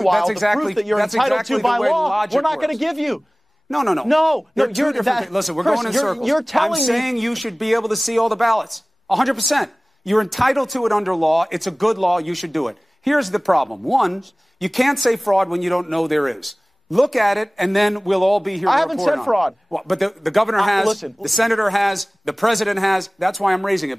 Meanwhile, That's exactly- the proof that you're that's entitled exactly to by law, we're not going to give you. No, no, no. No, no, two you're- different that- Listen, we're Chris, going in you're- circles. you're telling I'm me- saying you should be able to see all the ballots. 100%. You're entitled to it under law. It's a good law. You should do it. Here's the problem. One, you can't say fraud when you don't know there is. Look at it, and then we'll all be here. I haven't said fraud. Well, but the, the governor Uh, has, listen. the senator has, the president has. That's why I'm raising it.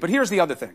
But here's the other thing.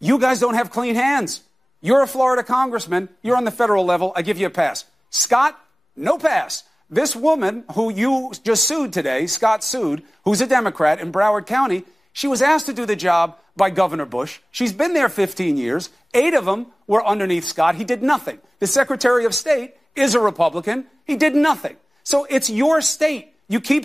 You guys don't have clean hands. You're a Florida congressman. You're on the federal level. I give you a pass. Scott, no pass. This woman who you just sued today, Scott sued, who's a Democrat in Broward County, she was asked to do the job by Governor Bush. She's been there 15 years. Eight of them were underneath Scott. He did nothing. The Secretary of State is a Republican. He did nothing. So it's your state. You keep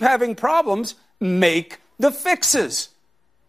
having problems. Make the fixes.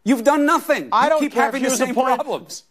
You've done nothing. I You don't keep care if having the same appointed- problems.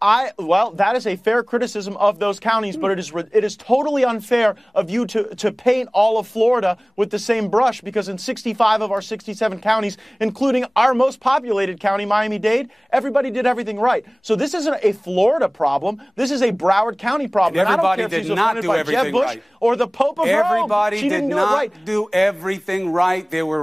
I well, that is a fair criticism of those counties, but it is it is totally unfair of you to to paint all of Florida with the same brush because in 65 of our 67 counties, including our most populated county, Miami-Dade, everybody did everything right. So this isn't a Florida problem. This is a Broward County problem. And I don't everybody care did not do everything Jeb Bush right. or the Pope of Everybody Rome. She did didn't do not right. do everything right. There were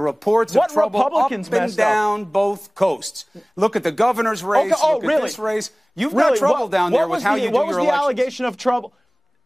reports What of trouble Republicans up and messed up? down both coasts. Look at the governor's race. Okay, oh, look really? at this race. You've really? got trouble what, down there with how the, you do your what was the elections. allegation of trouble?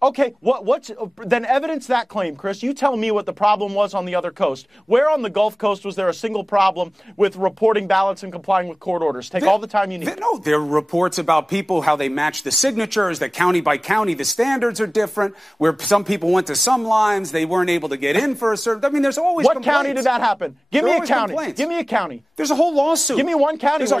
Okay, what, what's then evidence that claim, Chris? You tell me what the problem was on the other coast. Where on the Gulf Coast was there a single problem with reporting ballots and complying with court orders? Take all the time you need. Th- No, there are reports about people how they match the signatures. That county by county, the standards are different. Where some people went to some lines, they weren't able to get in for a certain. I mean, there's always what complaints. county did that happen? Give There me a county. complaints. Give me a county. There's a whole lawsuit. Give me one county There's a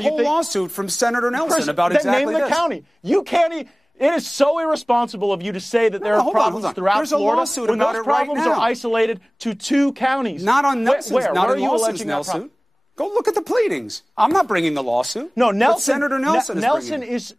whole think- lawsuit from Senator Nelson Chris, about exactly name the this. county. You can't. It is so irresponsible of you to say that there are on, problems hold on. throughout There's a Florida lawsuit when those right problems now. are isolated to two counties. Not on Where- Nelson's. Where? Not Where on are you Nelson's? Nelson. Go look at the pleadings. I'm not bringing the lawsuit. No, Nelson. Senator Nelson Ne- is Nelson is.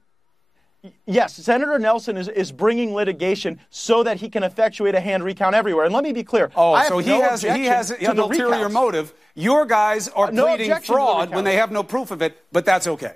Yes, Senator Nelson is, is bringing litigation so that he can effectuate a hand recount everywhere. And let me be clear. Oh, I so he no has he has an ulterior recounts. motive. Your guys are no pleading fraud when they have no proof of it, but that's okay.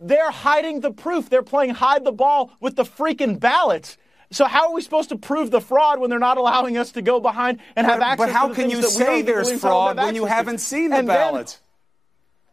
They're hiding the proof. They're playing hide the ball with the freaking ballots. So how are we supposed to prove the fraud when they're not allowing us to go behind and have But, access? but how the can you say there's legally entitled to fraud when you haven't seen the And then ballots?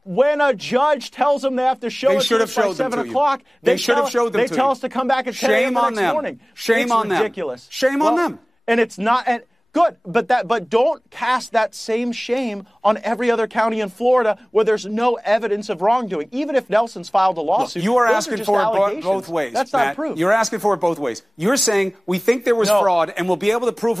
when a judge tells them they have to show They it should have showed them seven o'clock, They they should have tell- showed them They to tell you. us to come back at 10 a.m. Shame the on next them. morning. Shame It's on them. ridiculous. Shame on them. And it's not. And good, but that. But don't cast that same shame on every other county in Florida where there's no evidence of wrongdoing. Even if Nelson's filed a lawsuit, You are asking just for it bo- both ways. That's Matt. not proof. You're asking for it both ways. You're saying we think there was No. fraud and we'll be able to prove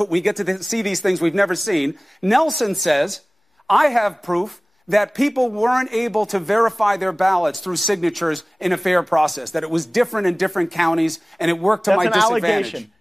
it. We get to th- see these things we've never seen. Nelson says, I have proof that people weren't able to verify their ballots through signatures in a fair process, that it was different in different counties and it worked to That's my an disadvantage. allegation.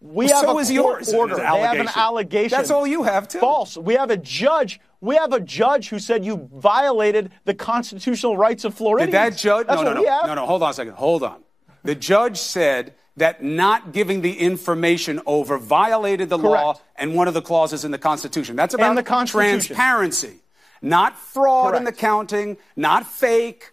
We Well, have so a is yours. order. They have an allegation. That's all you have, too. False. We have a judge. We have a judge who said you violated the constitutional rights of Floridians. Did that judge? That's no, no, no, no, no. Hold on a second. Hold on. The judge said that not giving the information over violated the law and one of the clauses in the Constitution. That's about And the Constitution. transparency, not fraud in the counting, not fake,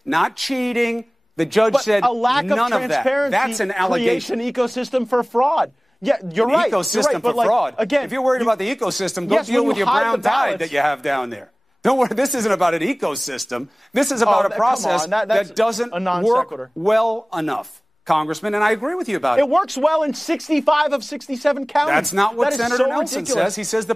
not cheating. The judge But said a lack none of of that. transparency That's an creates allegation. an ecosystem for fraud. Yeah, you're right. ecosystem you're right, for but like, fraud. Again, if you're worried you- about the ecosystem, go Yes, deal with you your brown tide that you have down there. Don't worry. This isn't about an ecosystem. This is oh, about Oh, a process that- that doesn't a work well enough, Congressman. And I agree with you about it. It works well in 65 of 67 counties. That's not what That Senator so Nelson ridiculous. says. He says the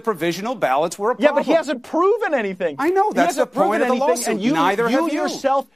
provisional ballots were a problem. Yeah, but he hasn't proven anything. I know, that's the point proven of the lawsuit. And you, Neither you have you. yourself.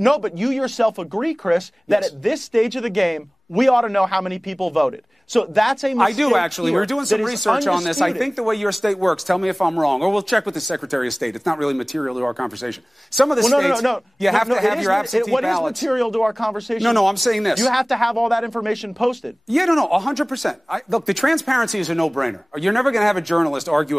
No, but you yourself agree, Chris, that Yes. at this stage of the game, we ought to know how many people voted. So that's a I do actually. We're doing some research on this. I think the way your state works, tell me if I'm wrong, or we'll check with the Secretary of State. It's not really material to our conversation. Some of the Well, states, no, no, no. you have no, to have is your absentee it, What is ballots. material to our conversation? No, no, I'm saying this. You have to have all that information posted. Yeah, no, no, 100%. I, look, the transparency is a no-brainer. You're never going to have a journalist argue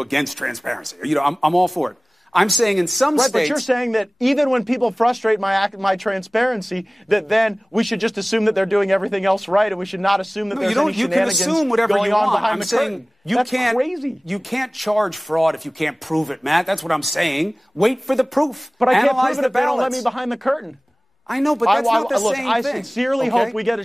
against transparency. You know, I'm, I'm all for it. I'm saying in some Right, states, but you're saying that even when people frustrate my act, my transparency, that then we should just assume that they're doing everything else right, and we should not assume that No, there's you don't. any You can assume whatever going you on want. behind I'm the saying curtain. you That's can't. crazy. You can't charge fraud if you can't prove it, Matt. That's what I'm saying. Wait for the proof. But I can't Analyze prove it if they don't let me behind the curtain. I know, but that's I, not the look, same I thing. sincerely okay? hope we get a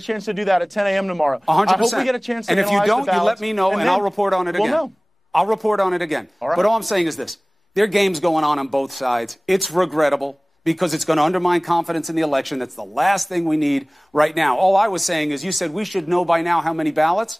chance to do that at 10 a.m. tomorrow. 100%. I hope we get a chance to And if you don't, you let me know, and, then I'll report on it again. We'll know. I'll report on it again. All right. But all I'm saying is this there are games going on on both sides. It's regrettable because it's going to undermine confidence in the election. That's the last thing we need right now. All I was saying is you said we should know by now how many ballots.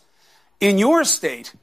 In your state,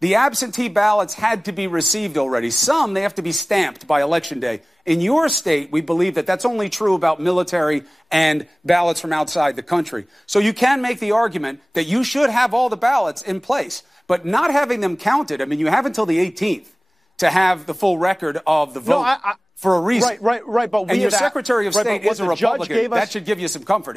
the absentee ballots had to be received already. Some, they have to be stamped by Election Day. In your state, we believe that that's only true about military and ballots from outside the country. So you can make the argument that you should have all the ballots in place, but not having them counted. I mean, you have until the 18th to have the full record of the vote. No, I, I, for a reason. Right, right, right. But and your have- Secretary of right, State but is a Republican. us- that should give you some comfort.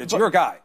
It's your guy.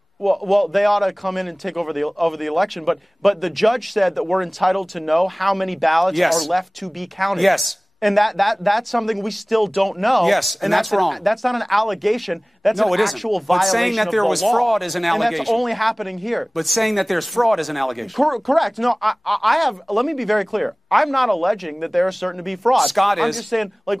Well, well, they ought to come in and take over the over the election. But but the judge said that we're entitled to know how many ballots Yes. are left to be counted. Yes. And that, that that's something we still don't know. Yes, and that's an- wrong. that's not an allegation. That's No, an it isn't. actual But saying that there the was law. fraud is an allegation. And that's only happening here. But saying that there's fraud is an allegation. Cor- correct. No, I, I have. Let me be very clear. I'm not alleging that there is certain to be fraud. Scott I'm is. just saying, like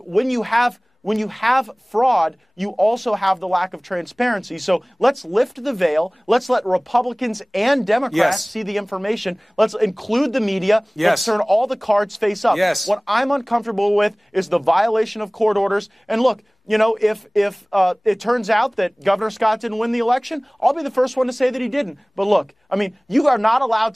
when you have when you have fraud, you also have the lack of transparency. So let's lift the veil. Let's let Republicans and Democrats Yes. see the information. Let's include the media. Yes. Let's turn all the cards face up. Yes. What I'm uncomfortable with is the violation of court orders. And look, you know, if if uh, it turns out that Governor Scott didn't win the election, I'll be the first one to say that he didn't. But look, I mean, you are not allowed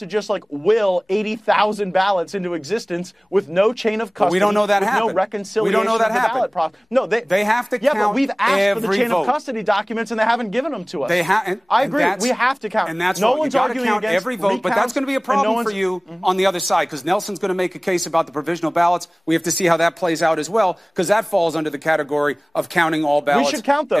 to just like will 80,000 ballots into existence with no chain of custody. we don't know that with happened. No reconciliation. We don't know that the happened. ballot process. No, they They have to Yeah, but we've asked for the chain vote. of custody documents and they haven't given them to us. They ha- and- I agree. We have to count. And that's no wrong. one's arguing count against every vote, but that's going to be a and no problem for you Mhm. on the other side because Nelson's going to make a case about the provisional ballots. We have to see how that plays out as well because that falls under the category of counting all ballots should count those.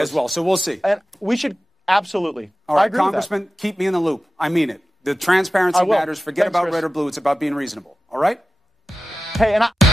as well. So we'll see. And we should absolutely. All right, I right, agree with that. Congressman, keep me in the loop. I mean it. The transparency matters. Forget Thanks, about Chris. red or blue. It's about being reasonable. All right? Hey, and I.